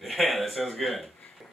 Yeah, that sounds good.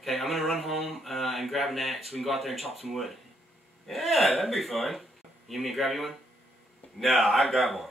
Okay, I'm gonna run home uh, and grab an axe. We can go out there and chop some wood. Yeah, that'd be fun. You need me to grab you one? No, I've got one.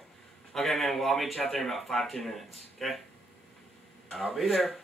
Okay, man. Well, I'll meet you out there in about five, ten minutes. Okay. I'll be there.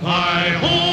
Hi ho,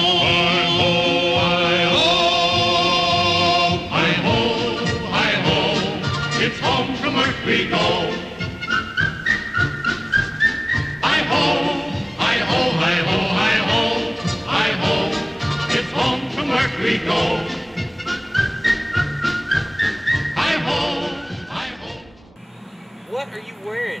What are you wearing?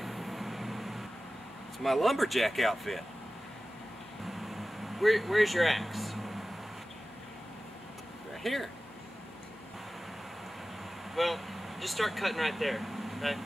It's my lumberjack outfit. Where, where's your axe? Right here. Well, just start cutting right there. Okay.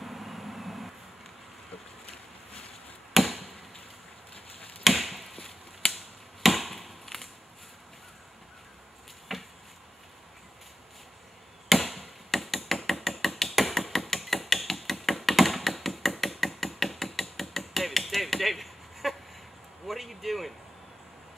Doing?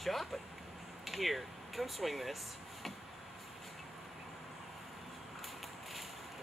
Chopping. Here, come swing this.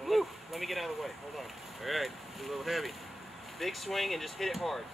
Let, let me get out of the way. Hold on. All right, a little heavy. Big swing and just hit it hard.